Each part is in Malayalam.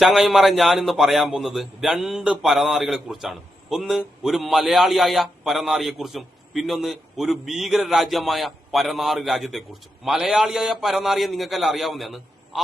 ചങ്ങായിമാരെ ഞാൻ ഇന്ന് പറയാൻ പോകുന്നത് രണ്ട് പരനാറികളെ കുറിച്ചാണ് ഒന്ന് ഒരു മലയാളിയായ പരനാറിയെ കുറിച്ചും പിന്നൊന്ന് ഒരു ഭീകര രാജ്യമായ പരനാറി രാജ്യത്തെക്കുറിച്ചും. മലയാളിയായ പരനാറിയെ നിങ്ങൾക്കെല്ലാം അറിയാവുന്നതാണ്.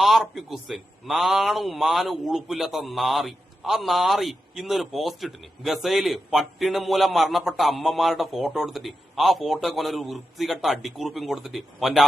ആർ പി കുസൈൻ നാണും മാനും ഉളുപ്പില്ലാത്ത നാറി. ആ നാറി ഇന്നൊരു പോസ്റ്റ് ഇട്ടിന്. ഗസയിൽ പട്ടിണി മൂലം മരണപ്പെട്ട അമ്മമാരുടെ ഫോട്ടോ എടുത്തിട്ട് ആ ഫോട്ടോ കൊണ്ടൊരു വൃത്തികെട്ട അടിക്കുറിപ്പും കൊടുത്തിട്ട് അവന്റെ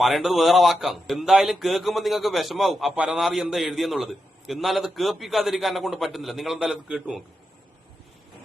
പറയേണ്ടത് വേറെ വാക്കാണ്. എന്തായാലും കേൾക്കുമ്പോൾ നിങ്ങൾക്ക് വിഷമാവും. ആ പരനാറി എന്താ എഴുതിയെന്നുള്ളത്. എന്നാൽ അത് കേൾപ്പിക്കാതിരിക്കാൻ എന്നെ കൊണ്ട് പറ്റുന്നില്ല. നിങ്ങൾ എന്തായാലും അത് കേട്ടു നോക്ക്.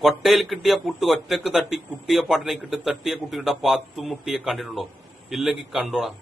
കൊട്ടയിൽ കിട്ടിയ പുട്ട് ഒറ്റയ്ക്ക് തട്ടി കുട്ടിയ പട്ടിണി കിട്ടി. തട്ടിയ കുട്ടിയുടെ പത്തുമുട്ടിയെ കണ്ടിട്ടുണ്ടോ? ഇല്ലെങ്കിൽ കണ്ടോളാം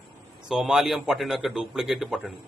സോമാലിയൻ പട്ടിണിയൊക്കെ ഡ്യൂപ്ലിക്കേറ്റ് പട്ടിണി.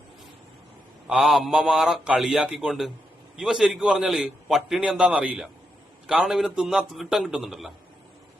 ആ അമ്മമാറെ കളിയാക്കിക്കൊണ്ട്. ഇവ ശരിക്കും പറഞ്ഞാൽ പട്ടിണി എന്താണെന്നറിയില്ല. കാരണം ഇവന് തിന്നാ തീട്ടം കിട്ടുന്നുണ്ടല്ലോ.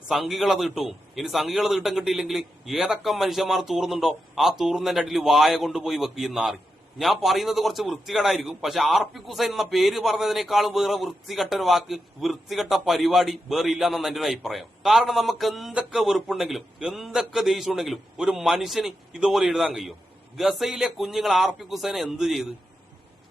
സംഘികൾ തീട്ടവും ഇനി സംഘികൾ തീട്ടം കിട്ടിയില്ലെങ്കിൽ ഏതൊക്കെ മനുഷ്യന്മാർ തൂറുന്നുണ്ടോ ആ തൂറുന്നതിന്റെ അടിയിൽ വായ കൊണ്ടുപോയി വെക്കുകയും നാറി ഞാൻ പറയുന്നത് കുറച്ച് വൃത്തികേടായിരിക്കും. പക്ഷെ ആർ പി കുസൈൻ എന്ന പേര് പറഞ്ഞതിനേക്കാളും വേറെ വൃത്തികെട്ട ഒരു വാക്ക് വൃത്തികെട്ട പരിപാടി വേറെ ഇല്ല എന്നാണ് എന്റെ ഒരു അഭിപ്രായം. കാരണം നമുക്ക് എന്തൊക്കെ വെറുപ്പുണ്ടെങ്കിലും എന്തൊക്കെ ദേഷ്യമുണ്ടെങ്കിലും ഒരു മനുഷ്യന് ഇതുപോലെ എഴുതാൻ കഴിയും. ഗസയിലെ കുഞ്ഞുങ്ങൾ ആർ പി കുസൈനെ എന്ത് ചെയ്ത്?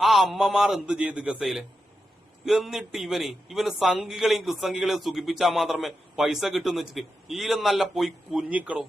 ആ അമ്മമാർ എന്ത് ചെയ്ത് ഗസയിലെ? എന്നിട്ട് ഇവന് ഇവന് സംഘികളെയും ക്രിസംഘികളെയും സുഖിപ്പിച്ചാൽ മാത്രമേ പൈസ കിട്ടുമെന്ന് വെച്ചിട്ട് ഈലും നല്ല പോയി കുഞ്ഞിക്കടോ.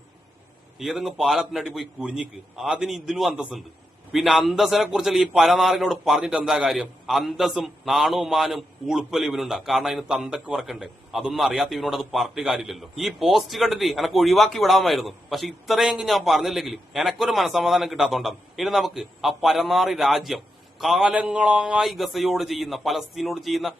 ഏതെങ്കിലും പാലത്തിനടി പോയി കുഞ്ഞിക്ക്. അതിന് ഇതിലും അന്തസ്സുണ്ട്. പിന്നെ അന്തസ്സിനെ കുറിച്ചുള്ള ഈ പരനാറിനോട് പറഞ്ഞിട്ട് എന്താ കാര്യം? അന്തസ്സും നാണവും മാനും ഉളുപ്പലും ഇവനുണ്ടാ. കാരണം അതിന് തന്തക്ക് പറക്കണ്ടേ അതൊന്നും അറിയാത്ത ഇവനോട് അത് പറഞ്ഞിട്ട് കാര്യമില്ലല്ലോ. ഈ പോസ്റ്റ് കണ്ടിട്ട് എനക്ക് ഒഴിവാക്കി വിടാമായിരുന്നു. പക്ഷെ ഇത്രയെങ്കിലും ഞാൻ പറഞ്ഞില്ലെങ്കിൽ എനക്കൊരു മനസമാധാനം കിട്ടാത്തോണ്ടാണ്. ഇനി നമുക്ക് ആ പരനാറി രാജ്യം കാലങ്ങളായി ഗസയോട് ചെയ്യുന്ന പലസ്തീനോട് ചെയ്യുന്ന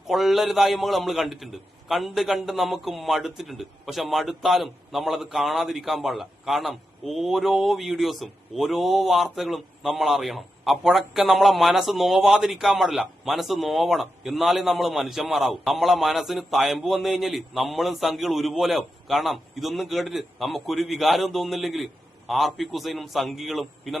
കൊള്ളരുതായ്മകൾ നമ്മൾ കണ്ടിട്ടുണ്ട്. കണ്ട് കണ്ട് നമുക്ക് മടുത്തിട്ടുണ്ട്. പക്ഷെ മടുത്താലും നമ്മളത് കാണാതിരിക്കാൻ പാടില്ല. കാരണം ഓരോ വീഡിയോസും ഓരോ വാർത്തകളും നമ്മൾ അറിയണം. അപ്പോഴൊക്കെ നമ്മളെ മനസ്സ് നോവാതിരിക്കാൻ പാടില്ല. മനസ്സ് നോവണം. എന്നാലേ നമ്മൾ മനുഷ്യന്മാരാവും. നമ്മളെ മനസ്സിന് തയമ്പ് വന്നു കഴിഞ്ഞാൽ നമ്മളും സംഖ്യകൾ ഒരുപോലെ ആവും. കാരണം ഇതൊന്നും കേട്ടിട്ട് നമുക്കൊരു വികാരം തോന്നുന്നില്ലെങ്കിൽ ആർ പി കുസൈനും സംഘികളും പിന്നെ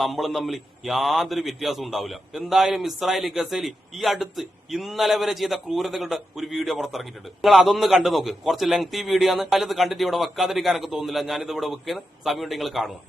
നമ്മളും തമ്മിൽ യാതൊരു വ്യത്യാസവും ഉണ്ടാവില്ല. എന്തായാലും ഇസ്രായേലി ഗസേലി ഈ അടുത്ത് ഇന്നലെ വരെ ചെയ്ത ക്രൂരതകളുടെ ഒരു വീഡിയോ പുറത്തിറങ്ങിയിട്ടുണ്ട്. നിങ്ങൾ അതൊന്ന് കണ്ടു നോക്ക്. കുറച്ച് ലെങ്തി വീഡിയോ ആണ്. അതിലത് കണ്ടിട്ട് ഇവിടെ വെക്കാതിരിക്കാനൊക്കെ തോന്നുന്നില്ല. ഞാനിത് ഇവിടെ വെക്കുന്ന സമയം നിങ്ങൾ കാണുക.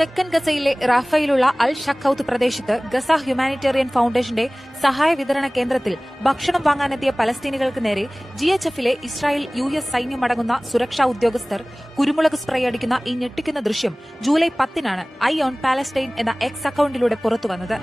തെക്കൻ ഗസയിലെ റാഫയിലുള്ള അൽ ഷക്കൌത്ത് പ്രദേശത്ത് ഗസ ഹ്യൂമാനിറ്റേറിയൻ ഫൌണ്ടേഷന്റെ സഹായ വിതരണ കേന്ദ്രത്തിൽ ഭക്ഷണം വാങ്ങാനെത്തിയ പലസ്തീനികൾക്ക് നേരെ ജി എച്ച് എഫിലെ ഇസ്രായേൽ യു എസ് സൈന്യമടങ്ങുന്ന സുരക്ഷാ ഉദ്യോഗസ്ഥർ കുരുമുളക് സ്പ്രേ അടിക്കുന്ന ഈ ഞെട്ടിക്കുന്ന ദൃശ്യം ജൂലൈ പത്തിനാണ് ഐ ഓൺ പാലസ്റ്റൈൻ എന്ന എക്സ് അക്കൌണ്ടിലൂടെ പുറത്തുവന്നത്.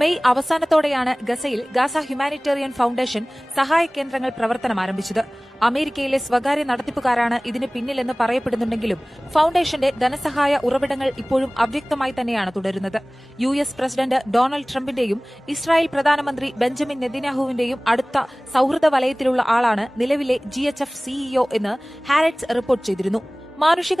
മെയ് അവസാനത്തോടെയാണ് ഗസയിൽ ഗാസ ഹ്യൂമാനിറ്റേറിയൻ ഫൌണ്ടേഷൻ സഹായ കേന്ദ്രങ്ങൾ പ്രവർത്തനം ആരംഭിച്ചത്. അമേരിക്കയിലെ സ്വകാര്യ നടത്തിപ്പുകാരാണ് ഇതിന് പിന്നിലെന്ന് പറയപ്പെടുന്നുണ്ടെങ്കിലും ഫൌണ്ടേഷന്റെ ധനസഹായ ഉറവിടങ്ങൾ ഇപ്പോഴും അവ്യക്തമായി തന്നെയാണ് തുടരുന്നത്. യു എസ് പ്രസിഡന്റ് ഡൊണാൾഡ് ട്രംപിന്റെയും ഇസ്രായേൽ പ്രധാനമന്ത്രി ബെഞ്ചമിൻ നെതിനാഹുവിന്റെയും അടുത്ത സൌഹൃദ വലയത്തിലുള്ള ആളാണ് നിലവിലെ ജി എച്ച് എഫ് സിഇഒ എന്ന് ഹാരറ്റ്സ് റിപ്പോർട്ട് ചെയ്തിരുന്നു. മാനുഷിക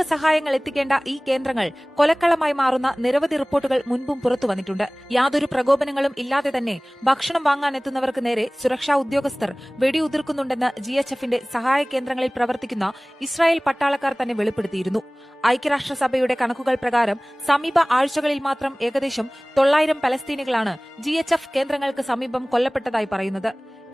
സഹായങ്ങൾ എത്തിക്കേണ്ട ഈ കേന്ദ്രങ്ങൾ കൊലക്കളമായി മാറുന്ന നിരവധി റിപ്പോർട്ടുകൾ മുൻപും പുറത്തു വന്നിട്ടുണ്ട്. യാതൊരു പ്രകോപനങ്ങളും ഇല്ലാതെ തന്നെ ഭക്ഷണം വാങ്ങാൻ എത്തുന്നവർക്ക് നേരെ സുരക്ഷാ ഉദ്യോഗസ്ഥർ വെടിയുതിർക്കുന്നുണ്ടെന്ന് ജി എച്ച് എഫിന്റെ സഹായ കേന്ദ്രങ്ങളിൽ പ്രവർത്തിക്കുന്ന ഇസ്രായേൽ പട്ടാളക്കാർ തന്നെ വെളിപ്പെടുത്തിയിരുന്നു. ഐക്യരാഷ്ട്രസഭയുടെ കണക്കുകൾ പ്രകാരം സമീപ ആഴ്ചകളിൽ മാത്രം ഏകദേശം തൊള്ളായിരം പലസ്തീനികളാണ് ജി കേന്ദ്രങ്ങൾക്ക് സമീപം കൊല്ലപ്പെട്ടതായി പറയുന്നത്.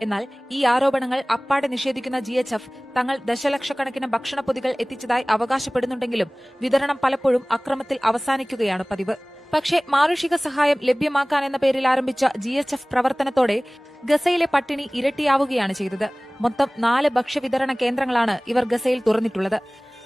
എന്നാൽ ഈ ആരോപണങ്ങൾ അപ്പാടെ നിഷേധിക്കുന്ന ജി എച്ച് എഫ് തങ്ങൾ ദശലക്ഷക്കണക്കിന് ഭക്ഷണപ്പൊതികൾ എത്തിച്ചതായി അവകാശപ്പെടുന്നുണ്ടെങ്കിലും വിതരണം പലപ്പോഴും അക്രമത്തിൽ അവസാനിക്കുകയാണ് പതിവ്. പക്ഷേ മാനുഷിക സഹായം ലഭ്യമാക്കാൻ എന്ന പേരിൽ ആരംഭിച്ച ജി എച്ച് എഫ് പ്രവർത്തനത്തോടെ ഗസയിലെ പട്ടിണി ഇരട്ടിയാവുകയാണ് ചെയ്തത്. മൊത്തം നാല് ഭക്ഷ്യവിതരണ കേന്ദ്രങ്ങളാണ് ഇവർ ഗസയിൽ തുറന്നിട്ടുള്ളത്.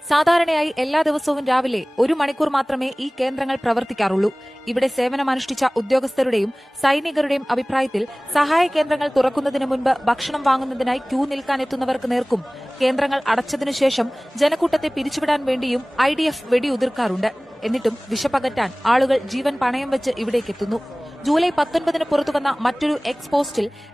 സാധാരണയായി എല്ലാ ദിവസവും രാവിലെ ഒരു മണിക്കൂർ മാത്രമേ ഈ കേന്ദ്രങ്ങൾ പ്രവർത്തിക്കാറുള്ളൂ. ഇവിടെ സേവനമനുഷ്ഠിച്ച ഉദ്യോഗസ്ഥരുടെയും സൈനികരുടെയും അഭിപ്രായത്തിൽ സഹായ കേന്ദ്രങ്ങൾ തുറക്കുന്നതിന് മുൻപ് ഭക്ഷണം വാങ്ങുന്നതിനായി ക്യൂ നിൽക്കാനെത്തുന്നവർക്ക് നേർക്കും. കേന്ദ്രങ്ങൾ അടച്ചതിനുശേഷം ജനക്കൂട്ടത്തെ പിരിച്ചുവിടാൻ വേണ്ടിയും ഐ ഡി എഫ് വെടിയുതിർക്കാറുണ്ട്. എന്നിട്ടും വിശപ്പകറ്റാൻ ആളുകൾ ജീവൻ പണയം വെച്ച് ഇവിടേക്കെത്തുന്നു. ജൂലൈ പത്തൊൻപതിന് പുറത്തുവന്ന മറ്റൊരു എക്സ് പോസ്റ്റിൽ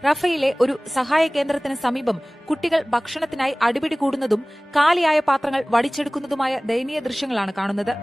റഫയിലെ ഒരു സഹായ കേന്ദ്രത്തിന് സമീപം കുട്ടികൾ ഭക്ഷണത്തിനായി അടിപിടി കൂടുന്നതും കാലിയായ പാത്രങ്ങൾ വടിച്ചെടുക്കുന്നതുമായ ദയനീയ ദൃശ്യങ്ങളാണ് കാണുന്നത്.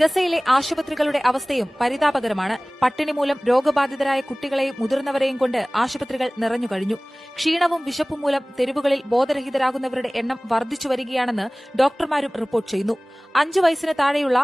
ഗസയിലെ ആശുപത്രികളുടെ അവസ്ഥയും പരിതാപകരമാണ്. പട്ടിണി മൂലം രോഗബാധിതരായ കുട്ടികളെയും മുതിർന്നവരെയും കൊണ്ട് ആശുപത്രികൾ നിറഞ്ഞുകഴിഞ്ഞു ക്ഷീണവും വിശപ്പും മൂലം തെരുവുകളിൽ ബോധരഹിതരാകുന്നവരുടെ എണ്ണം വർദ്ധിച്ചു വരികയാണെന്ന് ഡോക്ടർമാരും റിപ്പോർട്ട് ചെയ്യുന്നു. അഞ്ചു വയസ്സിന് താഴെയുള്ള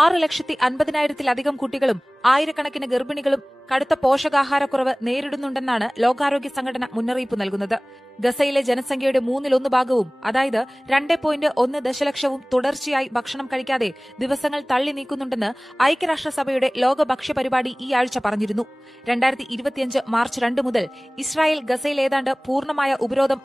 ആറ് ലക്ഷത്തി അൻപതിനായിരത്തിലധികം കുട്ടികളും ആയിരക്കണക്കിന് ഗർഭിണികളും കടുത്ത പോഷകാഹാരക്കുറവ് നേരിടുന്നുണ്ടെന്നാണ് ലോകാരോഗ്യ സംഘടന മുന്നറിയിപ്പ് നൽകുന്നത്. ഗസയിലെ ജനസംഖ്യയുടെ മൂന്നിലൊന്ന് ഭാഗവും അതായത് രണ്ട് പോയിന്റ് ഒന്ന് ദശലക്ഷവും തുടർച്ചയായി ഭക്ഷണം കഴിക്കാതെ ദിവസങ്ങൾ തള്ളി നീക്കുന്നുണ്ടെന്ന് ഐക്യരാഷ്ട്രസഭയുടെ ലോക ഭക്ഷ്യ പരിപാടി ഈ ആഴ്ച പറഞ്ഞിരുന്നു. രണ്ടായിരത്തി ഇരുപത്തിയഞ്ച് മാർച്ച് രണ്ട് മുതൽ ഇസ്രായേൽ ഗസയിൽ ഏതാണ്ട് പൂർണമായ ഉപരോധം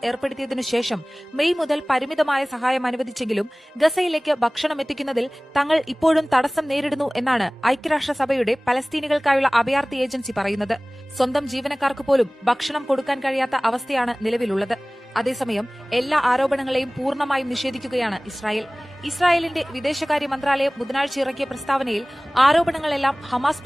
ഏർപ്പെടുത്തിയതിനു ശേഷം മെയ് മുതൽ പരിമിതമായ സഹായം അനുവദിച്ചെങ്കിലും ഗസയിലേക്ക് ഭക്ഷണം എത്തിക്കുന്നതിൽ തങ്ങൾ ഇപ്പോഴും തടസ്സം നേരിടുന്നു എന്നാണ് ഐക്യരാഷ്ട്രസഭയുടെ പലസ്തീനികൾക്കായുള്ള അഭയാർത്ഥി ഏജൻസി പറയുന്നത്. സ്വന്തം ജീവനക്കാർക്ക് പോലും ഭക്ഷണം കൊടുക്കാൻ കഴിയാത്ത അവസ്ഥയാണ് നിലവിലുള്ളത്. അതേസമയം എല്ലാ ആരോപണങ്ങളെയും പൂർണമായും നിഷേധിക്കുകയാണ് ഇസ്രായേൽ. ഇസ്രായേലിന്റെ വിദേശകാര്യ മന്ത്രാലയം ബുധനാഴ്ച ഇറക്കിയ പ്രസ്താവനയിൽ ആരോപണങ്ങളെല്ലാം ഹമാസ്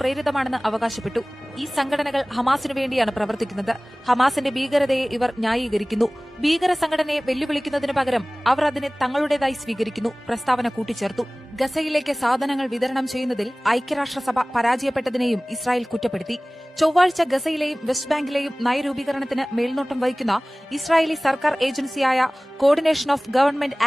പ്രേരിതമാണെന്ന് അവകാശപ്പെട്ടു. ഈ സംഘടനകൾ ഹമാസിനു വേണ്ടിയാണ് പ്രവർത്തിക്കുന്നത്. ഹമാസിന്റെ ഭീകരതയെ ഇവർ ന്യായീകരിക്കുന്നു. ഭീകര സംഘടനയെ വെല്ലുവിളിക്കുന്നതിനു പകരം അവർ അതിനെ തങ്ങളുടേതായി സ്വീകരിക്കുന്നു. പ്രസ്താവന കൂട്ടിച്ചേർത്തു. ഗസയിലേക്ക് സാധനങ്ങൾ വിതരണം ചെയ്യുന്നതിൽ ഐക്യരാഷ്ട്രസഭ പരാജയപ്പെട്ടതിനെയും ഇസ്രായേൽ കുറ്റപ്പെടുത്തി. ചൊവ്വാഴ്ച ഗസയിലെയും വെസ്റ്റ് ബാങ്കിലെയും നയരൂപീകരണത്തിന് മേൽനോട്ടം വഹിക്കുന്ന ഇസ്രായേലി സർക്കാർ ഏജൻസിയായ coordination of government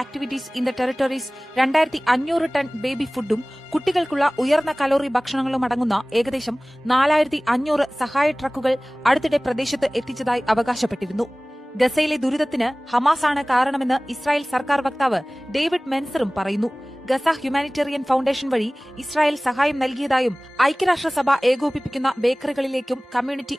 activities in the territories രണ്ടായിരത്തി അഞ്ഞൂറ് ടൺ ബേബി ഫുഡും കുട്ടികൾക്കുള്ള ഉയർന്ന കലോറി ഭക്ഷണങ്ങളും അടങ്ങുന്ന ഏകദേശം നാലായിരത്തി അഞ്ഞൂറ് സഹായ ട്രക്കുകൾ അടുത്തിടെ പ്രദേശത്ത് എത്തിച്ചതായി അവകാശപ്പെട്ടിരുന്നു. ഗസയിലെ ദുരിതത്തിന് ഹമാസാണ് കാരണമെന്ന് ഇസ്രായേൽ സർക്കാർ വക്താവ് ഡേവിഡ് മെൻസറും പറയുന്നു. ഗസ ഹ്യൂമാനിറ്റേറിയൻ ഫൌണ്ടേഷൻ വഴി ഇസ്രായേൽ സഹായം നൽകിയതായും ഐക്യരാഷ്ട്രസഭ ഏകോപിപ്പിക്കുന്ന ബേക്കറികളിലേക്കും കമ്മ്യൂണിറ്റി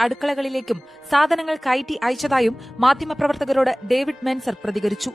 അടുക്കളകളിലേക്കും സാധനങ്ങൾ കയറ്റി അയച്ചതായും മാധ്യമപ്രവർത്തകരോട് ഡേവിഡ് മെൻസർ പ്രതികരിച്ചു.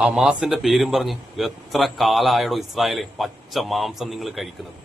ഹമാസിന്റെ പേരും പറഞ്ഞ് എത്ര കാലായടോ ഇസ്രായേലെ പച്ച മാംസം നിങ്ങൾ കഴിക്കുന്നത്?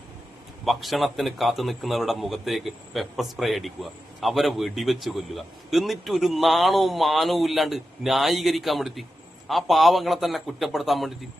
ഭക്ഷണത്തിന് കാത്തു നിൽക്കുന്നവരുടെ മുഖത്തേക്ക് പെപ്പർ സ്പ്രേ അടിക്കുക അവരെ വെടിവെച്ച് കൊല്ലുക. എന്നിട്ട് ഒരു നാണവും മാനവും ഇല്ലാണ്ട് ന്യായീകരിക്കാൻ വേണ്ടിയിട്ട് ആ പാവങ്ങളെ തന്നെ കുറ്റപ്പെടുത്താൻ വേണ്ടിയിട്ട്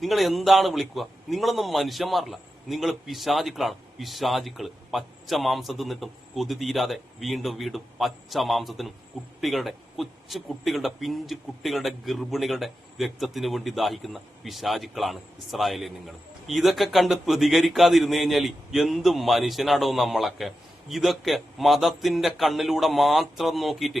നിങ്ങൾ എന്താണ് വിളിക്കുക? നിങ്ങളൊന്നും മനുഷ്യന്മാരല്ല. നിങ്ങൾ പിശാചിക്കളാണ്. പിശാചിക്കൾ പച്ച മാംസം തിന്നിട്ടും കൊതി തീരാതെ വീണ്ടും വീണ്ടും പച്ച മാംസത്തിനും കുട്ടികളുടെ കൊച്ചു കുട്ടികളുടെ പിഞ്ചു കുട്ടികളുടെ ഗർഭിണികളുടെ രക്തത്തിന് വേണ്ടി ദാഹിക്കുന്ന പിശാചിക്കളാണ് ഇസ്രായേലിൽ നിങ്ങൾ. ഇതൊക്കെ കണ്ട് പ്രതികരിക്കാതിരുന്നു കഴിഞ്ഞാൽ എന്തും മനുഷ്യനാടോ നമ്മളൊക്കെ. ഇതൊക്കെ മതത്തിന്റെ കണ്ണിലൂടെ മാത്രം നോക്കിയിട്ട്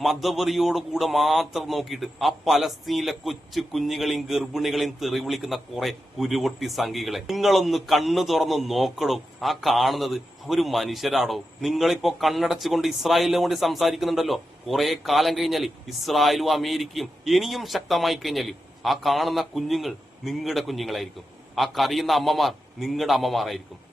മതവെറിയോടുകൂടെ മാത്രം നോക്കിയിട്ട് ആ പലസ്തീനിലെ കൊച്ചു കുഞ്ഞുങ്ങളെയും ഗർഭിണികളെയും തെറി വിളിക്കുന്ന കുറെ കുരുവൊട്ടി സംഖ്യകളെ നിങ്ങളൊന്ന് കണ്ണു തുറന്ന് നോക്കണോ ആ കാണുന്നത് ഒരു മനുഷ്യരാടോ. നിങ്ങളിപ്പോ കണ്ണടച്ചുകൊണ്ട് ഇസ്രായേലിനെ വേണ്ടി സംസാരിക്കുന്നുണ്ടല്ലോ. കുറെ കാലം കഴിഞ്ഞാൽ ഇസ്രായേലും അമേരിക്കയും ഇനിയും ശക്തമായി കഴിഞ്ഞാൽ ആ കാണുന്ന കുഞ്ഞുങ്ങൾ നിങ്ങളുടെ കുഞ്ഞുങ്ങളായിരിക്കും. ആ കറിയുന്ന അമ്മമാർ നിങ്ങളുടെ അമ്മമാരായിരിക്കും.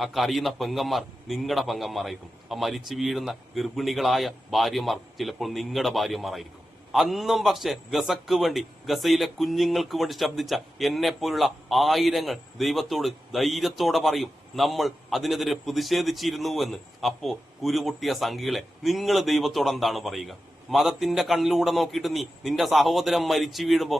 ആ കറിയുന്ന പെങ്ങന്മാർ നിങ്ങളുടെ പെങ്ങന്മാരായിരിക്കും. ആ മരിച്ചു വീഴുന്ന ഗർഭിണികളായ ഭാര്യമാർ ചിലപ്പോൾ നിങ്ങളുടെ ഭാര്യമാരായിരിക്കും. അന്നും പക്ഷെ ഗസക്ക് വേണ്ടി ഗസയിലെ കുഞ്ഞുങ്ങൾക്ക് വേണ്ടി ശബ്ദിച്ച എന്നെ പോലുള്ള ആയിരങ്ങൾ ദൈവത്തോട് ധൈര്യത്തോടെ പറയും നമ്മൾ അതിനെതിരെ പ്രതിഷേധിച്ചിരുന്നു എന്ന് അപ്പോ കുരുപൊട്ടിയ സംഖ്യകളെ നിങ്ങൾ ദൈവത്തോട് എന്താണ് പറയുക? മതത്തിന്റെ കണ്ണിലൂടെ നോക്കിയിട്ട് നീ നിന്റെ സഹോദരൻ മരിച്ചു വീഴുമ്പോ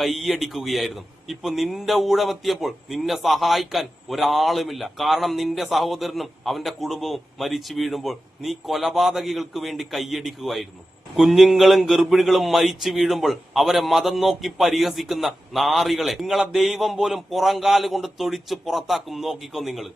കൈയടിക്കുകയായിരുന്നു. ഇപ്പൊ നിന്റെ ഊഴമെത്തിയപ്പോൾ നിന്നെ സഹായിക്കാൻ ഒരാളുമില്ല. കാരണം നിന്റെ സഹോദരനും അവന്റെ കുടുംബവും മരിച്ചു വീഴുമ്പോൾ നീ കൊലപാതകികൾക്ക് വേണ്ടി കൈയടിക്കുകയായിരുന്നു. കുഞ്ഞുങ്ങളും ഗർഭിണികളും മരിച്ചു വീഴുമ്പോൾ അവരെ മതം നോക്കി പരിഹസിക്കുന്ന നാറികളെ നിങ്ങളെ ദൈവം പോലും പുറംകാൽ കൊണ്ട് തൊഴിച്ച് പുറത്താക്കും നോക്കിക്കോ നിങ്ങൾ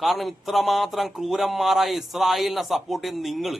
കാരണം ഇത്രമാത്രം ക്രൂരന്മാരായ ഇസ്രായേലിനെ സപ്പോർട്ട് ചെയ്യുന്ന നിങ്ങൾ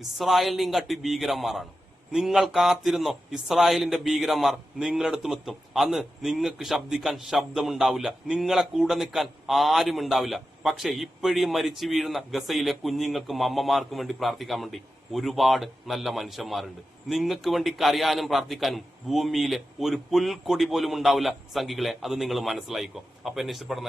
ഇസ്രായേലിനെയും കട്ടി ഭീകരന്മാരാണ്. നിങ്ങൾ കാത്തിരുന്നോ? ഇസ്രായേലിന്റെ ഭീകരന്മാർ നിങ്ങളടുത്തും എത്തും. അന്ന് നിങ്ങൾക്ക് ശബ്ദിക്കാൻ ശബ്ദമുണ്ടാവില്ല. നിങ്ങളെ കൂടെ നിൽക്കാൻ ആരും ഉണ്ടാവില്ല. പക്ഷെ ഇപ്പോഴും മരിച്ചു വീഴുന്ന ഗസയിലെ കുഞ്ഞുങ്ങൾക്കും അമ്മമാർക്കും വേണ്ടി പ്രാർത്ഥിക്കാൻ വേണ്ടി ഒരുപാട് നല്ല മനുഷ്യന്മാരുണ്ട്. നിങ്ങൾക്ക് വേണ്ടി കരയാനും പ്രാർത്ഥിക്കാനും ഭൂമിയിലെ ഒരു പുൽക്കൊടി പോലും ഉണ്ടാവില്ല. സംഘികളെ അത് നിങ്ങൾ മനസ്സിലായിക്കോ. അപ്പൊ എന്നെ ഇഷ്ടപ്പെടുന്ന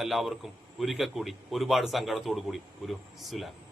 എല്ലാവർക്കും ഒരിക്കൽ കൂടി ഒരുപാട് സങ്കടത്തോടു കൂടി ഒരു സുലാം.